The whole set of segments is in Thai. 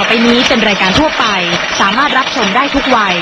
ต่อไปนี้เป็นรายการทั่วไป สามารถรับชมได้ทุกวัย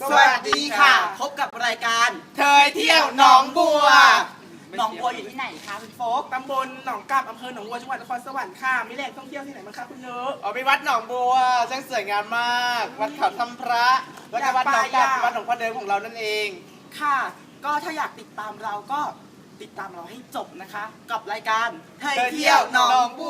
สวัสดีค่ะ พบกับรายการเทยเที่ยวหนองบัว หนองบัวอยู่ที่ไหนคะคุณโฟกตำบลหนองกาบอำเภอหนองบัวจังหวัดนครสวรรค์ค่ะมีแหล่งท่องเที่ยวที่ไหนบ้างคะคุณเยอะอ๋อมีวัดหนองบัวช่างสวยงามมาก วัดเขาทำพระแล้วก็วัดหนองกาบวัดหลวงพ่อเดิมของเรานั่นเอง ค่ะ ก็ถ้าอยากติดตามเราก็ติดตามเราให้จบนะคะ กับรายการเทยเที่ยวหนองบัว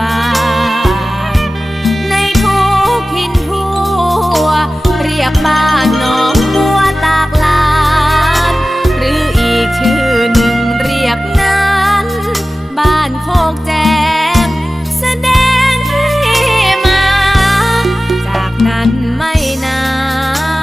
บ้าน ในทุกถิ่นทั่ว เรียกบ้านหนองบัวตากลาน หรืออีกชื่อหนึ่งเรียกนั้น บ้านโคกแจมแสดงให้มา จากนั้นไม่นา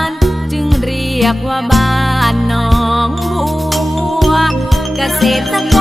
น จึงเรียกว่าบ้านหนองบัวเกษตร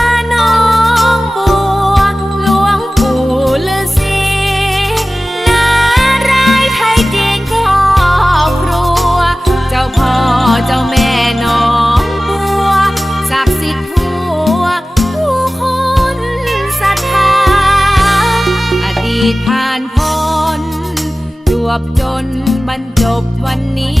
วบจนบรรจบวันนี้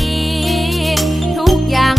ทุกอย่าง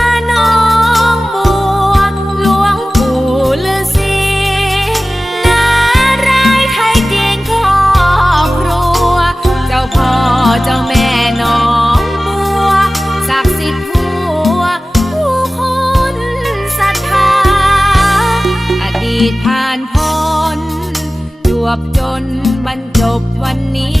วบจนบรรจบวันนี้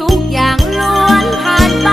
ทุกอย่างล้วนผ่านไป